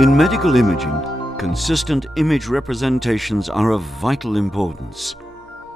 In medical imaging, consistent image representations are of vital importance.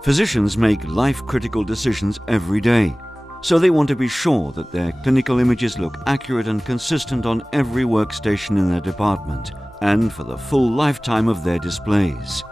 Physicians make life-critical decisions every day, so they want to be sure that their clinical images look accurate and consistent on every workstation in their department and for the full lifetime of their displays.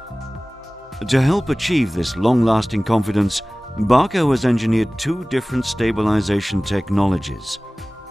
To help achieve this long-lasting confidence, Barco has engineered two different stabilization technologies.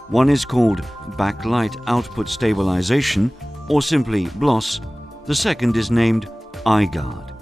One is called backlight output stabilization, or simply BLOS. The second is named I-Guard.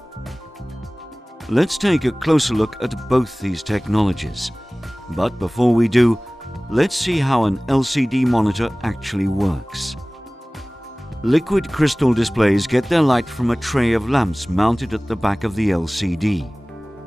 Let's take a closer look at both these technologies. But before we do, let's see how an LCD monitor actually works. Liquid crystal displays get their light from a tray of lamps mounted at the back of the LCD.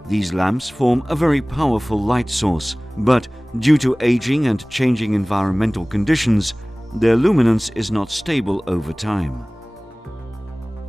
These lamps form a very powerful light source, but due to aging and changing environmental conditions, their luminance is not stable over time.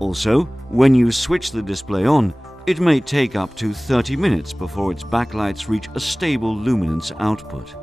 Also, when you switch the display on, it may take up to 30 minutes before its backlights reach a stable luminance output.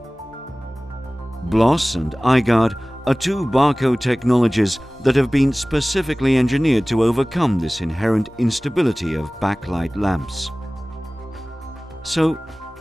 BLOS and I-Guard are two Barco technologies that have been specifically engineered to overcome this inherent instability of backlight lamps. So,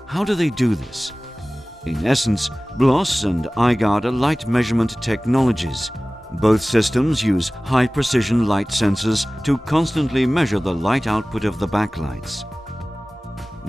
how do they do this? In essence, BLOS and I-Guard are light measurement technologies both systems use high-precision light sensors to constantly measure the light output of the backlights.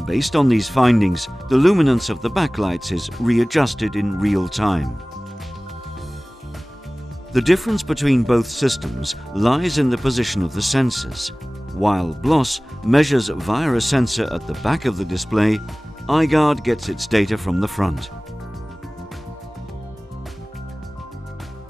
Based on these findings, the luminance of the backlights is readjusted in real time. The difference between both systems lies in the position of the sensors. While BLOS measures via a sensor at the back of the display, I-Guard gets its data from the front.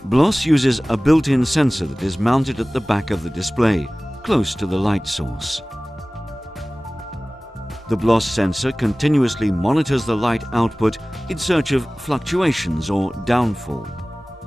BLOS uses a built-in sensor that is mounted at the back of the display, close to the light source. The BLOS sensor continuously monitors the light output in search of fluctuations or downfall.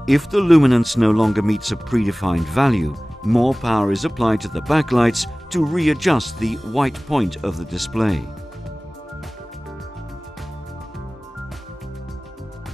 If the luminance no longer meets a predefined value, more power is applied to the backlights to readjust the white point of the display.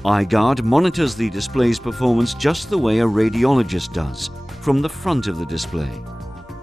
I-Guard monitors the display's performance just the way a radiologist does, from the front of the display.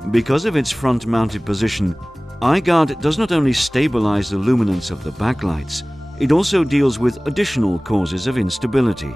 Because of its front-mounted position, I-Guard does not only stabilize the luminance of the backlights, it also deals with additional causes of instability.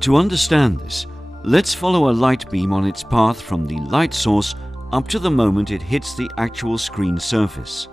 To understand this, let's follow a light beam on its path from the light source up to the moment it hits the actual screen surface.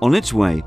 On its way,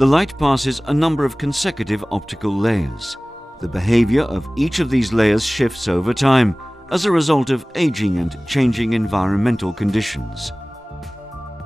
the light passes a number of consecutive optical layers. The behavior of each of these layers shifts over time as a result of aging and changing environmental conditions.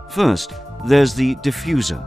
First, there's the diffuser.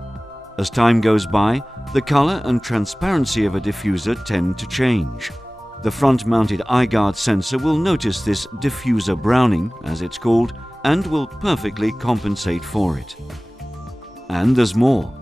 As time goes by, the color and transparency of a diffuser tend to change. The front-mounted I-Guard sensor will notice this diffuser browning, as it's called, and will perfectly compensate for it. And there's more.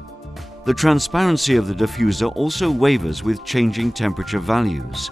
The transparency of the diffuser also wavers with changing temperature values.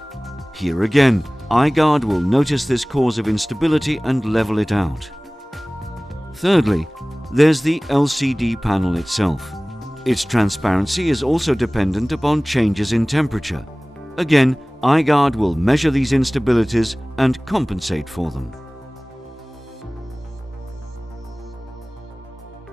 Here again, I-Guard will notice this cause of instability and level it out. Thirdly, there's the LCD panel itself. Its transparency is also dependent upon changes in temperature. Again, I-Guard will measure these instabilities and compensate for them.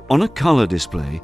On a color display,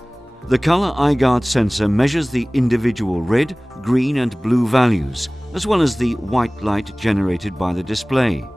the color I-Guard sensor measures the individual red, green and blue values, as well as the white light generated by the display.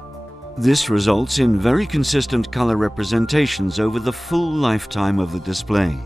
This results in very consistent color representations over the full lifetime of the display.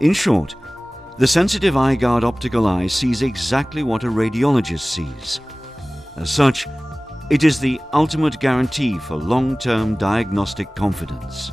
In short, the sensitive I-Guard optical eye sees exactly what a radiologist sees. As such, it is the ultimate guarantee for long-term diagnostic confidence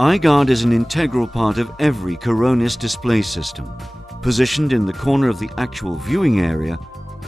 I-Guard is an integral part of every Coronis display system. Positioned in the corner of the actual viewing area,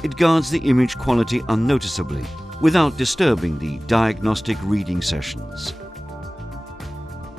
it guards the image quality unnoticeably without disturbing the diagnostic reading sessions.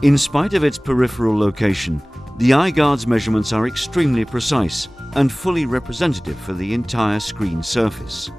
In spite of its peripheral location, the I-Guard's measurements are extremely precise and fully representative for the entire screen surface.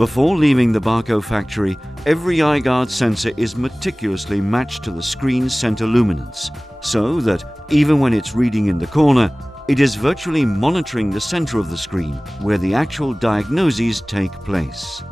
Before leaving the Barco factory, every I-Guard sensor is meticulously matched to the screen's center luminance, so that even when it's reading in the corner, It is virtually monitoring the center of the screen where the actual diagnoses take place.